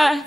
Africa.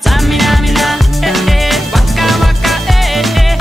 Eh, eh.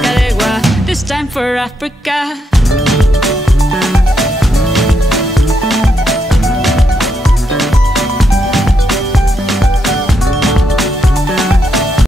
eh, this time for Africa.